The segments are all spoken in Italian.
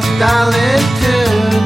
this darling tune,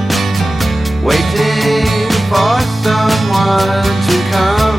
waiting for someone to come.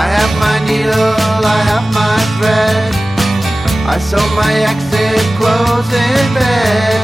I have my needle, I have my thread. I sew my exit clothes in bed,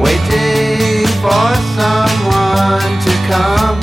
waiting for someone to come.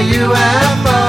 UFO.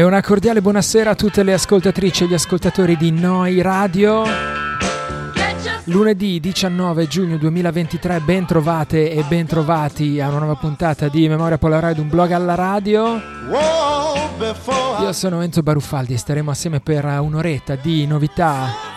Una cordiale buonasera a tutte le ascoltatrici e gli ascoltatori di Noi Radio. Lunedì 19 giugno 2023, ben trovate e ben trovati a una nuova puntata di Memoria Polaroid, un blog alla radio. Io sono Enzo Baruffaldi e staremo assieme per un'oretta di novità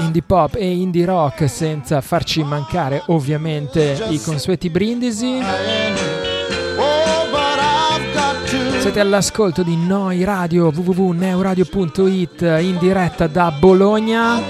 indie pop e indie rock senza farci mancare ovviamente i consueti brindisi. Siete all'ascolto di Noi Radio www.neuradio.it in diretta da Bologna.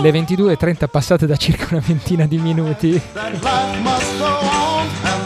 Le 22.30 passate da circa una ventina di minuti.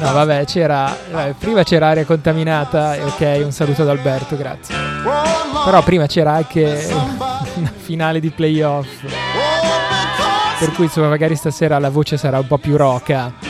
No, vabbè, c'era. Vabbè, prima c'era aria contaminata. Ok, un saluto ad Alberto, grazie. Però prima c'era anche una finale di playoff. Per cui insomma, magari stasera la voce sarà un po' più roca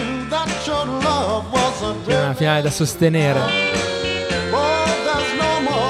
finale da sostenere.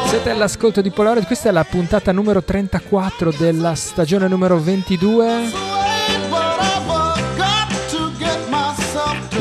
Siete all'ascolto di Polaroid, questa è la puntata numero 34 della stagione numero 22.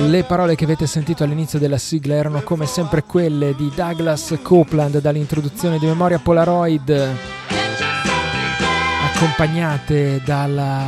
Le parole che avete sentito all'inizio della sigla erano come sempre quelle di Douglas Copeland dall'introduzione di Memoria Polaroid, accompagnate dalla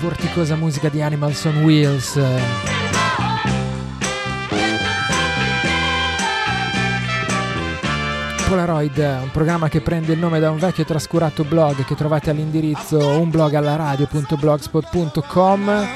vorticosa musica di Animals on Wheels. Polaroid, un programma che prende il nome da un vecchio e trascurato blog che trovate all'indirizzo unblogallaradio.blogspot.com.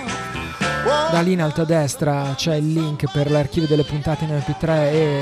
Da lì in alto a destra c'è il link per l'archivio delle puntate in MP3 e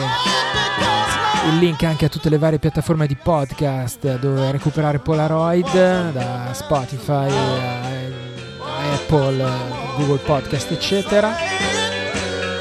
il link anche a tutte le varie piattaforme di podcast dove recuperare Polaroid da Spotify, Apple, Google Podcast eccetera.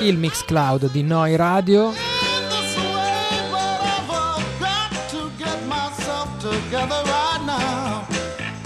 Il Mixcloud di Noi Radio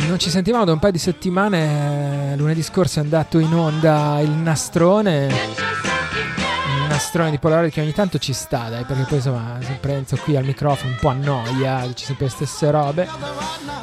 Non ci sentivamo da un paio di settimane, lunedì scorso è andato in onda il nastrone, il nastrone di Polaroid che ogni tanto ci sta, dai, perché poi insomma sempre Enzo qui al microfono un po' annoia, dice sempre le stesse robe.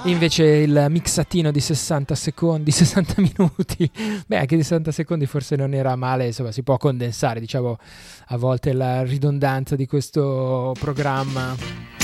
Invece il mixatino di 60 secondi, 60 minuti, beh anche di 60 secondi forse non era male, insomma si può condensare, diciamo a volte la ridondanza di questo programma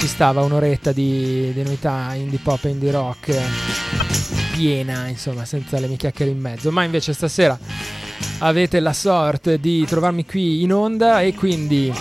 ci stava un'oretta di, di novità indie pop e indie rock piena, insomma, senza le mie chiacchiere in mezzo. Ma invece stasera avete la sorte di trovarmi qui in onda e quindi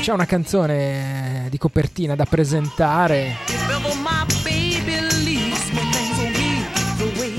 c'è una canzone di copertina da presentare.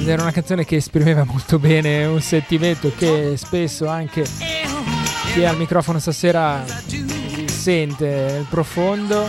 Era una canzone che esprimeva molto bene un sentimento che spesso anche chi è al microfono stasera sente nel profondo.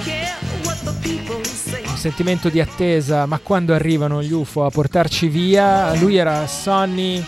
Un sentimento di attesa, ma quando arrivano gli UFO a portarci via, lui era Sonny.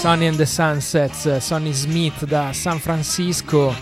Sonny and the Sunsets, Sonny Smith da San Francisco.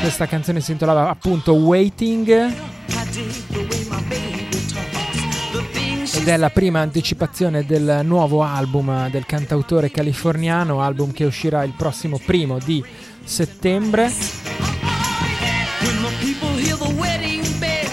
Questa canzone si intitolava appunto Waiting ed è la prima anticipazione del nuovo album del cantautore californiano, album che uscirà il prossimo primo di settembre.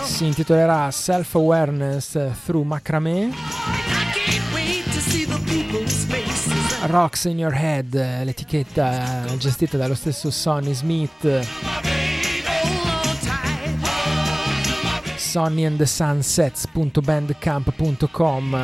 Si intitolerà Self Awareness Through Macramé. Rocks in Your Head, l'etichetta gestita dallo stesso Sonny Smith. sonnyandthesunsets.bandcamp.com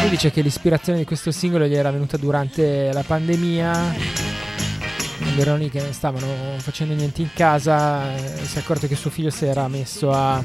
Lui dice che l'ispirazione di questo singolo gli era venuta durante la pandemia. Quando erano lì che non stavano facendo niente in casa si è accorto che suo figlio si era messo a, a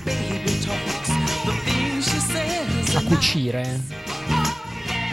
cucire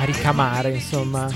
a ricamare insomma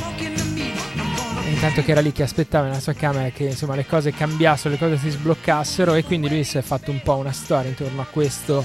intanto che era lì che aspettava nella sua camera che insomma le cose cambiassero, le cose si sbloccassero e quindi lui si è fatto un po' una storia intorno a questo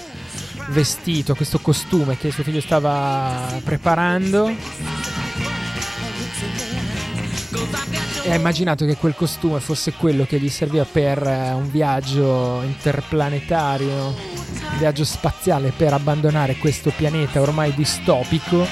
vestito, questo costume che suo figlio stava preparando. E ha immaginato che quel costume fosse quello che gli serviva per eh, un viaggio interplanetario, un viaggio spaziale per abbandonare questo pianeta ormai distopico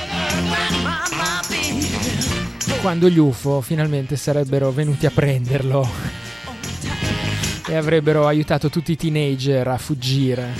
quando gli UFO finalmente sarebbero venuti a prenderlo e avrebbero aiutato tutti i teenager a fuggire.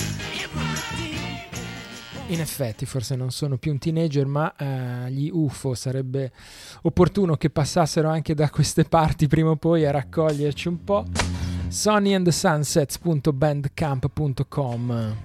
In effetti, forse non sono più un teenager, ma eh, gli UFO sarebbe opportuno che passassero anche da queste parti prima o poi a raccoglierci un po'. sonnyandsunsets.bandcamp.com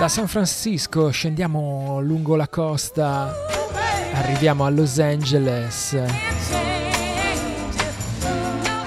Da San Francisco scendiamo lungo la costa, arriviamo a Los Angeles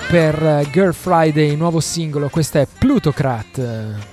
per Girl Friday, nuovo singolo, questo è Plutocrat.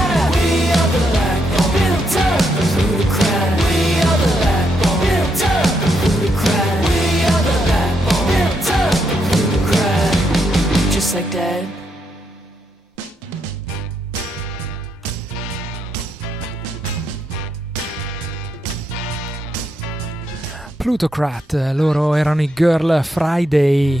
Plutocrat, loro erano i Girl Friday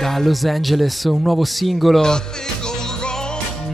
da Los Angeles, un nuovo singolo.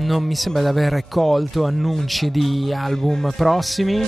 Non mi sembra di aver colto annunci di album prossimi.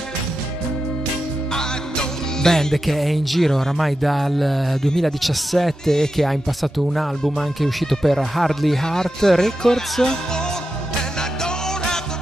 Band che è in giro oramai dal 2017 e che ha in passato un album anche uscito per Hardly Heart Records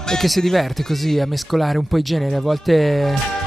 e che si diverte così a mescolare un po' i generi, a volte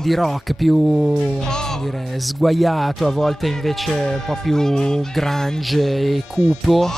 indie rock più dire, sguaiato, a volte invece un po' più grunge e cupo,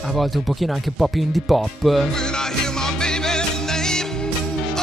a volte un pochino anche un po' più indie pop.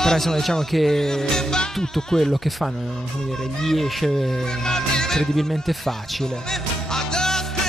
Però insomma diciamo che tutto quello che fanno dire, gli esce incredibilmente facile.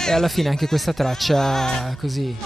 E alla fine anche questa traccia così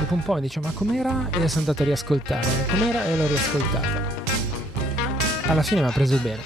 dopo un po' mi dice ma com'era? E sono andato a riascoltare. Com'era? E l'ho riascoltata. Alla fine mi ha preso bene.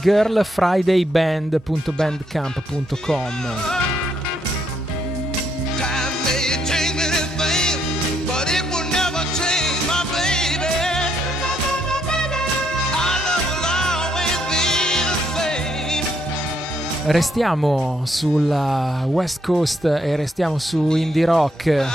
Girlfridayband.bandcamp.com Restiamo sulla West Coast e restiamo su indie rock. E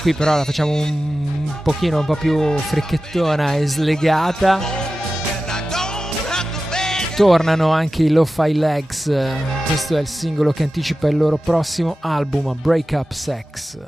qui però la facciamo un pochino un po' più fricchettona e slegata. Tornano anche i Lo-Fi Legs. Questo è il singolo che anticipa il loro prossimo album, Break Up Sex.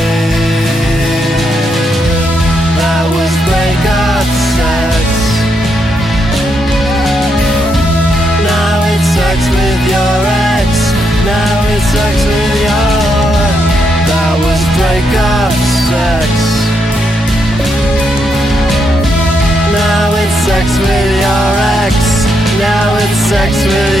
this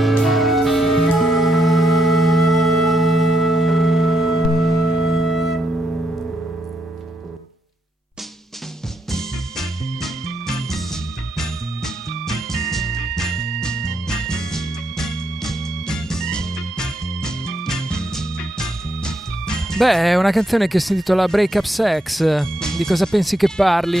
una canzone che si intitola Break Up Sex. Di cosa pensi che parli?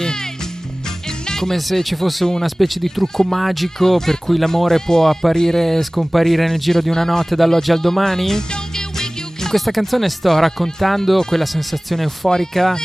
Come se ci fosse una specie di trucco magico per cui l'amore può apparire e scomparire nel giro di una notte dall'oggi al domani? In questa canzone sto raccontando quella sensazione euforica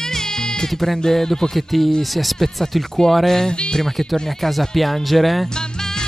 che ti prende dopo che ti si è spezzato il cuore, prima che torni a casa a piangere.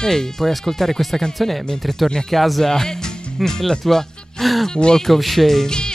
Ehi, puoi ascoltare questa canzone mentre torni a casa nella tua walk of shame.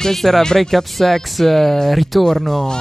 Questo era Break Up Sex, eh, ritorno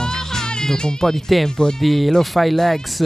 dopo un po' di tempo di Lo-Fi Legs.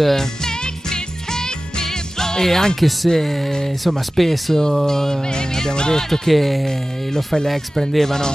E anche se insomma spesso eh, abbiamo detto che i Lo-Fi Legs prendevano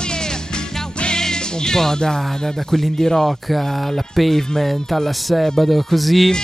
un po' da, da, da quell'indie rock alla pavement, alla Sabado, così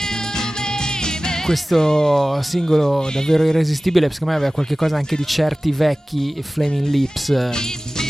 questo singolo davvero irresistibile secondo me aveva qualcosa anche di certi vecchi Flaming Lips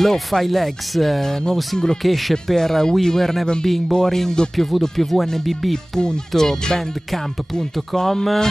Lo-Fi Legs, eh, nuovo singolo che esce per We Were Never Being Boring www.nbb.bandcamp.com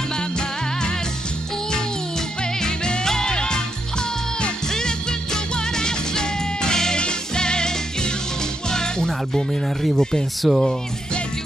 Un album in arrivo penso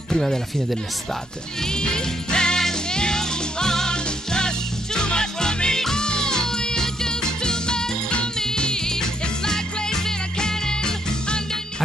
prima della fine dell'estate.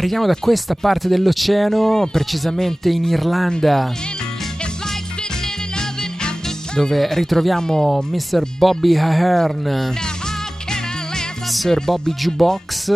Arriviamo da questa parte dell'oceano, precisamente in Irlanda, dove ritroviamo Mr. Bobby Ahern, Sir Bobby Jukebox.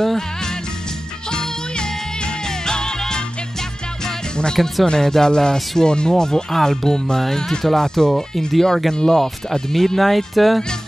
Una canzone dal suo nuovo album intitolato In the Organ Loft at Midnight.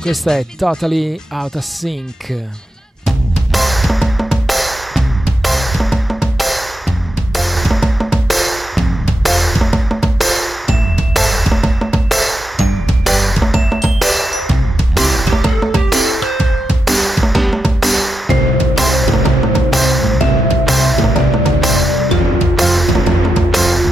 Questa è Totally Out of Sync.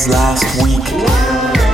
since last week.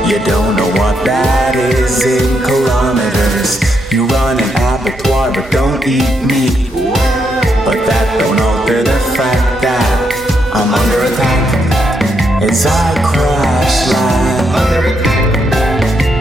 You don't know what that is in kilometers. You run an abattoir but don't eat meat. But that don't alter the fact that I'm under attack. It's our crash land.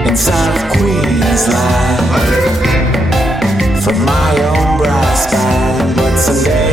Inside of Queensland. For my own brass band, but someday.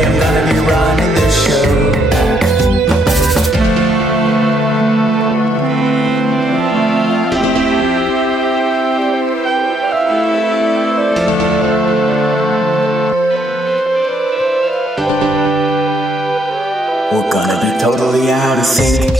sink.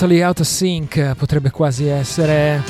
Totally Out of Sync potrebbe quasi essere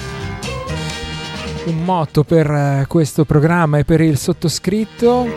un motto per eh, questo programma e per il sottoscritto,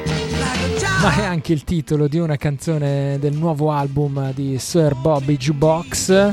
ma è anche il titolo di una canzone del nuovo album di Sir Bobby Jukebox.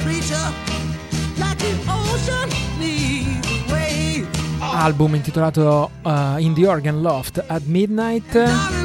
Album intitolato uh, In the Organ Loft at Midnight.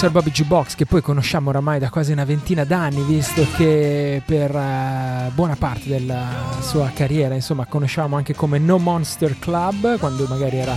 Sir Bobby Jukebox che poi conosciamo oramai da quasi una ventina d'anni visto che per uh, buona parte della sua carriera insomma conosciamo anche come No Monster Club quando magari era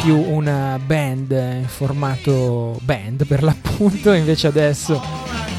più una band in formato band per l'appunto. Invece adesso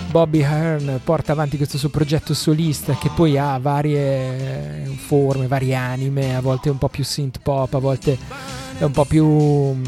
Bobby Hearn porta avanti questo suo progetto solista che poi ha varie forme, varie anime, a volte un po' più synth pop, a volte è un po' più mm,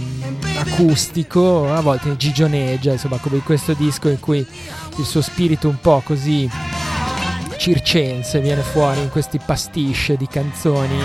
acustico, a volte gigioneggia, insomma come questo disco in cui il suo spirito un po' così circense viene fuori in questi pastiche di canzoni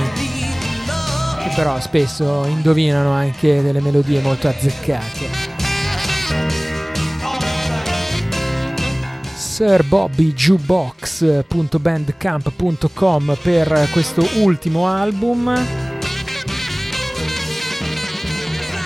che però spesso indovinano anche delle melodie molto azzeccate. sirbobbyjukebox.bandcamp.com per questo ultimo album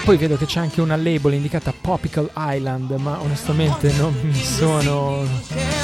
poi vedo che c'è anche una label indicata Popical Island, ma onestamente non mi sono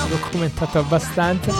documentato abbastanza.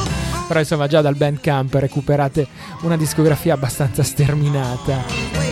Però insomma già dal Bandcamp recuperate una discografia abbastanza sterminata.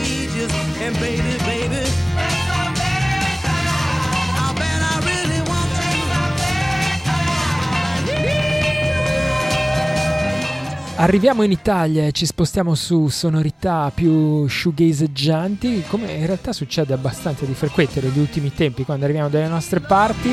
Arriviamo in Italia e ci spostiamo su sonorità più shoegazeggianti, come in realtà succede abbastanza di frequente negli ultimi tempi quando arriviamo dalle nostre parti.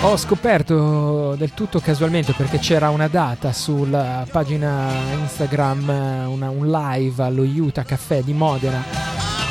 Ho scoperto del tutto casualmente perché c'era una data sulla pagina Instagram, una, un live allo Utah Caffè di Modena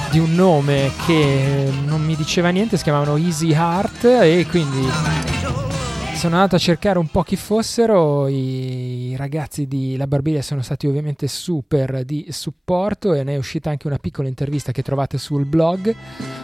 di un nome che non mi diceva niente, si chiamavano Easy Heart e quindi sono andato a cercare un po' chi fossero, i ragazzi di La Barbilia sono stati ovviamente super di supporto e ne è uscita anche una piccola intervista che trovate sul blog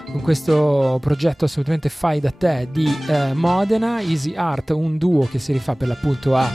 con questo progetto assolutamente fai da te di eh, Modena, Easy Art, un duo che si rifà per l'appunto a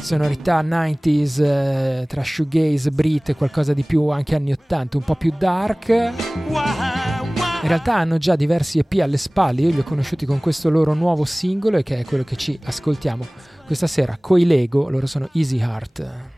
sonorità 90s eh, tra shoegaze, brit qualcosa di più anche anni 80, un po' più dark. In realtà hanno già diversi EP alle spalle, io li ho conosciuti con questo loro nuovo singolo e che è quello che ci ascoltiamo questa sera. Coi Lego, loro sono Easy Heart.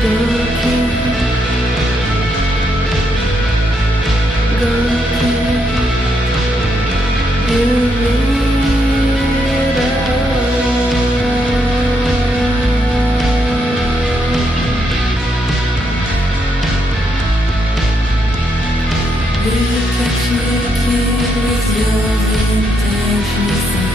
E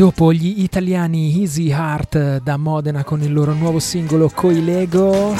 dopo gli italiani Easy Heart da Modena con il loro nuovo singolo Coi Lego,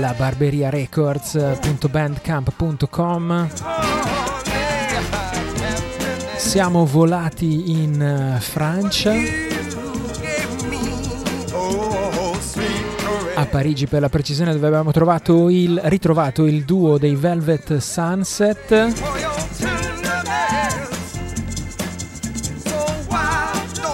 la barberia records.bandcamp.com siamo volati in eh, Francia a Parigi per la precisione dove abbiamo il, ritrovato il duo dei Velvet Sunset.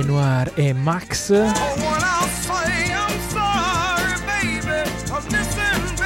Elenoir e Max.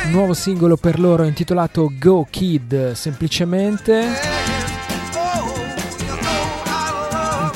Nuovo singolo per loro intitolato Go Kid semplicemente.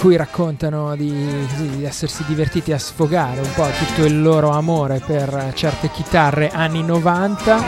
cui raccontano di, di, essersi divertiti a sfogare un po' tutto il loro amore per certe chitarre anni 90.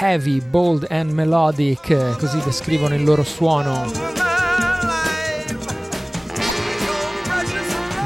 Heavy, bold and melodic, così descrivono il loro suono.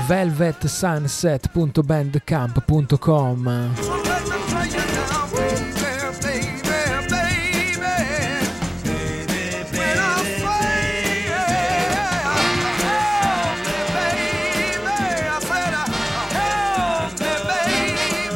velvetsunset.bandcamp.com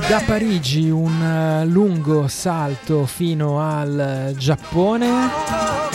Da Parigi un eh, lungo salto fino al Giappone.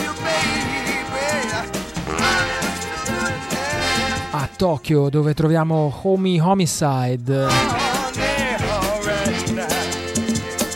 Tokyo dove troviamo Homie Homicide.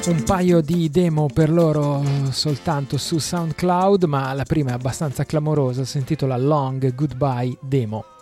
Un paio di demo per loro soltanto su SoundCloud, ma la prima è abbastanza clamorosa, si intitola Long Goodbye Demo.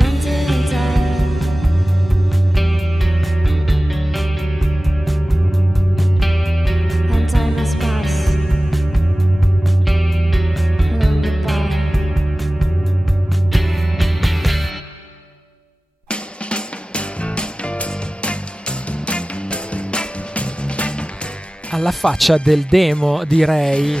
Faccia del demo, direi.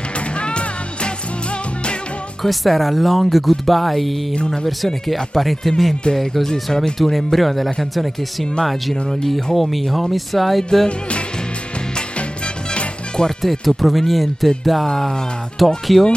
Questa era Long Goodbye in una versione che apparentemente è così, solamente un embrione della canzone che si immaginano gli Homie Homicide. Quartetto proveniente da Tokyo.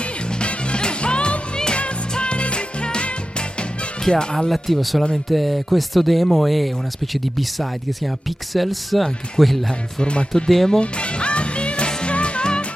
che ha all'attivo solamente questo demo e una specie di B-side che si chiama Pixels, anche quella in formato demo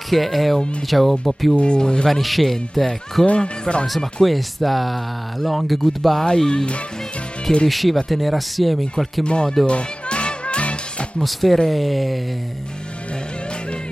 che è un, diciamo, un po' più evanescente, ecco. Però insomma questa Long Goodbye che riusciva a tenere assieme in qualche modo atmosfere eh,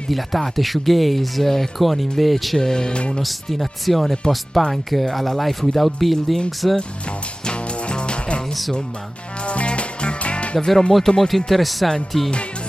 dilatate shoegaze con invece un'ostinazione post-punk alla Life Without Buildings. E insomma, davvero molto molto interessanti.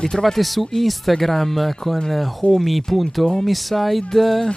Li trovate su Instagram con homie.homicide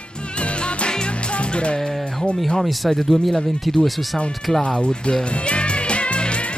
oppure Homie Homicide 2022 su SoundCloud.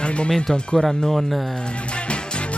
Al momento ancora non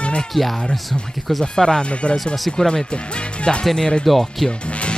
non è chiaro insomma che cosa faranno, però insomma sicuramente da tenere d'occhio.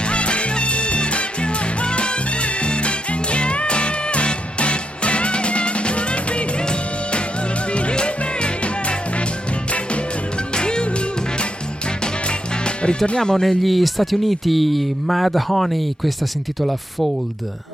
Ritorniamo negli Stati Uniti, Mad Honey, questa si intitola Fold.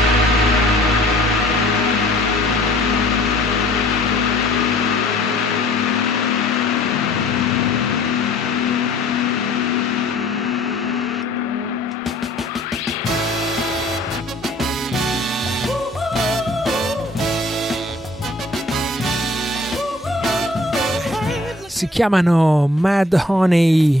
Chiamano Mad Honey,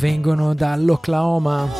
vengono dall'Oklahoma.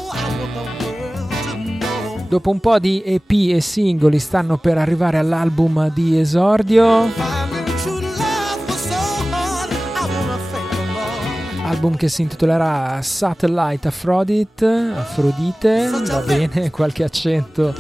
Dopo un po' di EP e singoli stanno per arrivare all'album di esordio. Album che si intitolerà Satellite Aphrodite, Afrodite, va bene, qualche accento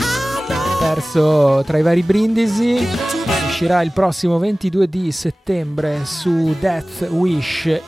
perso tra i vari brindisi uscirà il prossimo 22 di settembre su Death Wish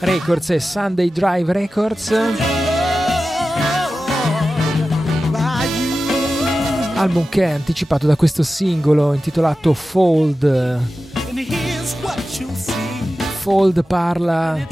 Records e Sunday Drive Records. Album che è anticipato da questo singolo intitolato Fold. Fold parla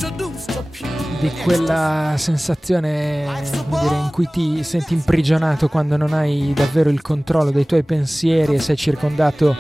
ricordi quella sensazione dire, in cui ti senti imprigionato quando non hai davvero il controllo dei tuoi pensieri e sei circondato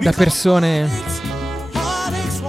da persone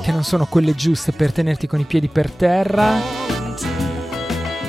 che non sono quelle giuste per tenerti con i piedi per terra.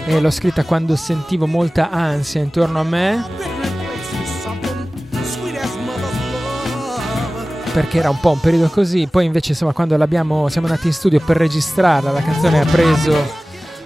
E l'ho scritta quando sentivo molta ansia intorno a me perché era un po' un periodo così, poi invece insomma quando siamo andati in studio per registrarla, la canzone ha preso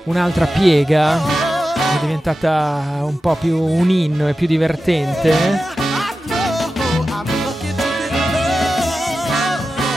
un'altra piega, è diventata un po' più un inno e più divertente.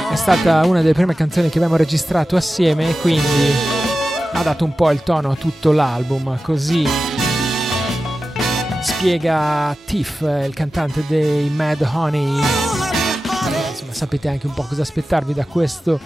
È stata una delle prime canzoni che abbiamo registrato assieme e quindi ha dato un po' il tono a tutto l'album, così. Spiega Tiff, il cantante dei Mad Honey sapete anche un po' cosa aspettarvi da questo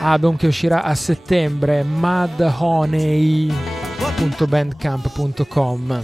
album che uscirà a settembre, madhoney.bandcamp.com.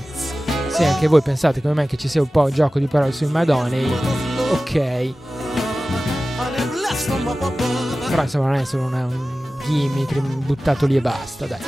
Se anche voi pensate come me che ci sia un po' un gioco di parole sui Madhoney, ok. Però insomma non è solo una, un gimmick buttato lì e basta, dai.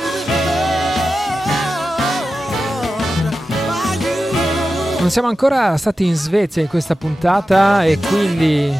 Non siamo ancora stati in Svezia in questa puntata e quindi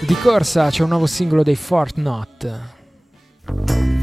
Di corsa c'è un nuovo singolo dei Fort Knot.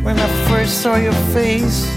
When I first saw your face,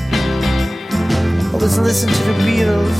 I was listening to the Beatles.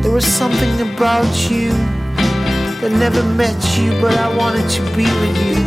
There was something about you that never met you, but I wanted to be with you.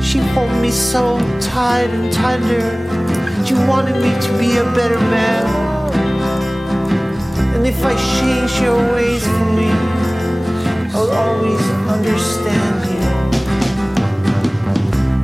She held me so tight and tender. You wanted me to be a better man. And if I change your ways for me, I'll always understand you.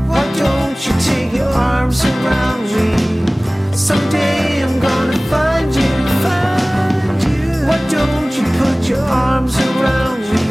Why don't you take your arms around me? Someday I'm gonna find you. Find you. Why don't you put your arms around me?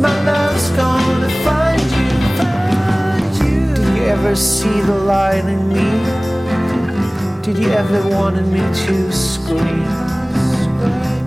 My love's gonna find you. Find you. Did you ever see the light in me? Did you ever want me to scream?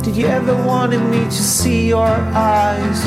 Did you ever wanted me to see your eyes?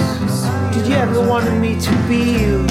Did you ever wanted me to be you?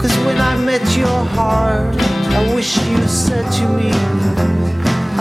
Cause when I met your heart, I wish you said to me,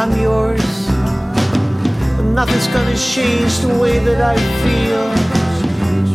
I'm yours. But nothing's gonna change the way that I feel,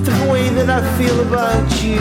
the way that I feel about you.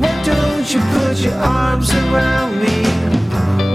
Why don't you put your arms around me?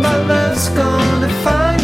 My love's gonna find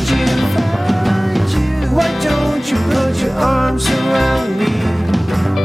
you put your arms around me?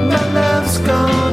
My love's gonna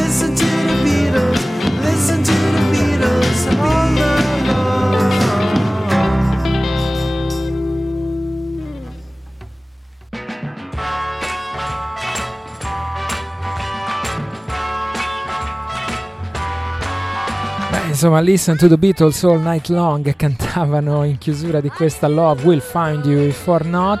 insomma, Listen to the Beatles all night long cantavano in chiusura di questa Love Will Find You If or Not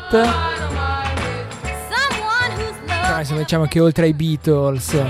insomma diciamo che oltre ai Beatles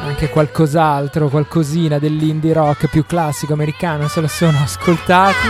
anche qualcos'altro, qualcosina dell'indie rock più classico americano se lo sono ascoltati.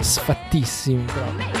Sfattissimi proprio.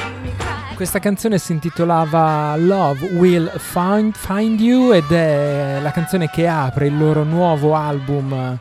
Questa canzone si intitolava Love Will Find, Find You ed è la canzone che apre il loro nuovo album,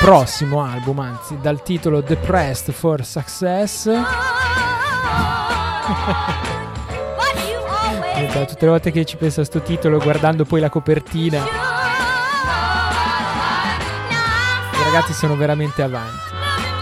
prossimo album anzi, dal titolo Depressed for Success. Tutte le volte che ci penso a sto titolo, guardando poi la copertina, i ragazzi sono veramente avanti.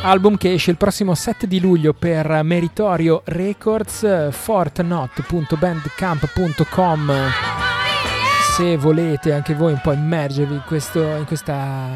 Album che esce il prossimo 7 di luglio per Meritorio Records, fortnot.bandcamp.com se volete anche voi un po' immergervi in, questo, in questa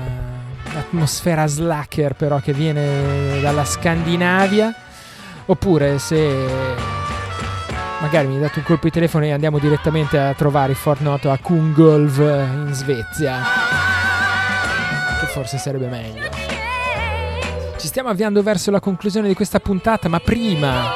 atmosfera slacker però che viene dalla Scandinavia oppure se magari mi date un colpo di telefono e andiamo direttamente a trovare il Fortnite a Kungolv in Svezia. Che forse sarebbe meglio. Ci stiamo avviando verso la conclusione di questa puntata, ma prima,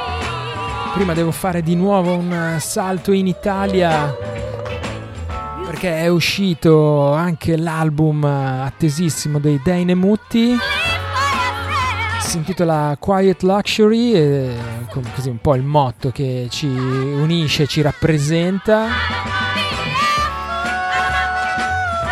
prima devo fare di nuovo un salto in Italia perché è uscito anche l'album attesissimo dei Dane Mutti. Si intitola Quiet Luxury, così un po' il motto che ci unisce, ci rappresenta.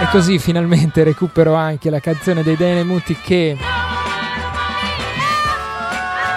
E così finalmente recupero anche la canzone dei Dane Mutti che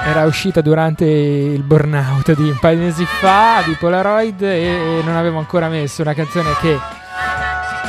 era uscita durante il burnout di un paio di mesi fa di Polaroid e non avevo ancora messo una canzone che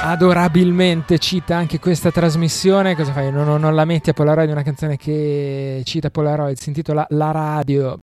adorabilmente cita anche questa trasmissione. Cosa fai? Non, non la metti a Polaroid una canzone che cita Polaroid, si intitola La Radio.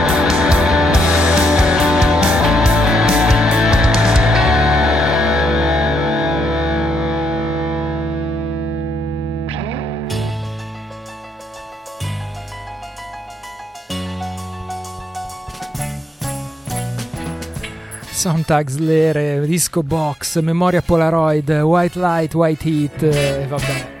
Soundtag Slayer, Disco Box, Memoria Polaroid, White Light, White Heat e vabbè.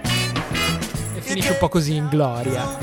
E finisce un po' così in gloria.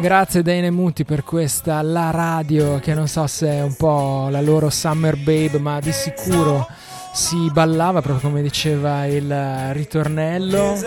Grazie Dane Muti per questa La Radio che non so se è un po' la loro Summer Babe ma di sicuro si ballava proprio come diceva il ritornello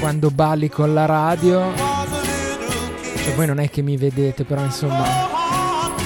quando balli con la radio. Cioè voi non è che mi vedete però insomma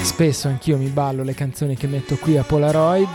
Spesso anch'io mi ballo le canzoni che metto qui a Polaroid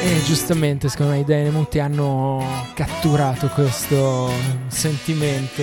E giustamente secondo me i Dainemuti hanno catturato questo sentimento.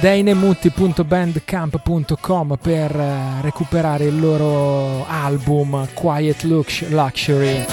Dainemuti.bandcamp.com per eh, recuperare il loro album Quiet Luxury.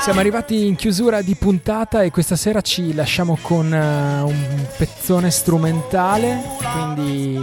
Siamo arrivati in chiusura di puntata e questa sera ci lasciamo con uh, un pezzone strumentale, quindi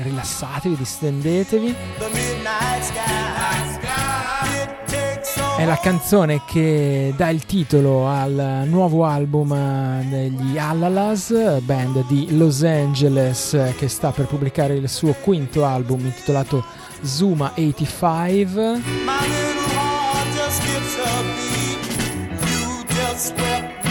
rilassatevi, distendetevi. È la canzone che dà il titolo al nuovo album eh, degli Allalas, band di Los Angeles che sta per pubblicare il suo quinto album intitolato Zuma 85.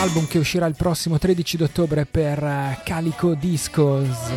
Album che uscirà il prossimo 13 ottobre per eh, Calico Discos.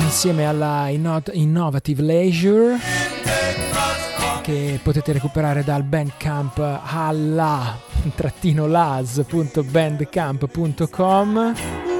Insieme alla Innovative Leisure che potete recuperare dal bandcamp alla-las.bandcamp.com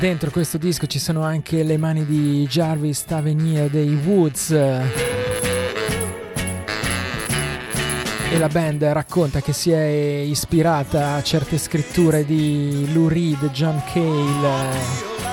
Dentro questo disco ci sono anche le mani di Jarvis Tavernier dei Woods. E la band racconta che si è ispirata a certe scritture di Lou Reed, John Cale,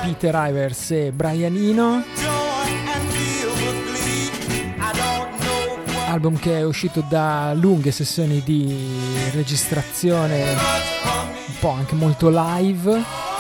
Peter Ivers e Brian Eno. Album che è uscito da lunghe sessioni di registrazione, un po' anche molto live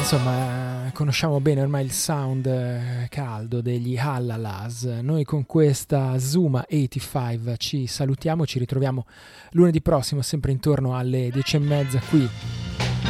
insomma, conosciamo bene ormai il sound eh, caldo degli Hallalas. Noi con questa Zuma 85 ci salutiamo, ci ritroviamo lunedì prossimo, sempre intorno alle 10 e mezza qui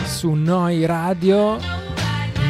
su Noi Radio.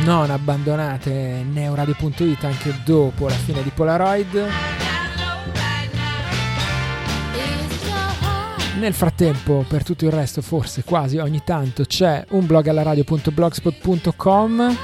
Non abbandonate neoradio.it anche dopo la fine di Polaroid. Nel frattempo, per tutto il resto, forse quasi ogni tanto c'è un blog alla radio.blogspot.com.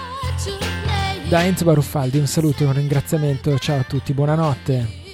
Da Enzo Baruffaldi un saluto e un ringraziamento, ciao a tutti, buonanotte.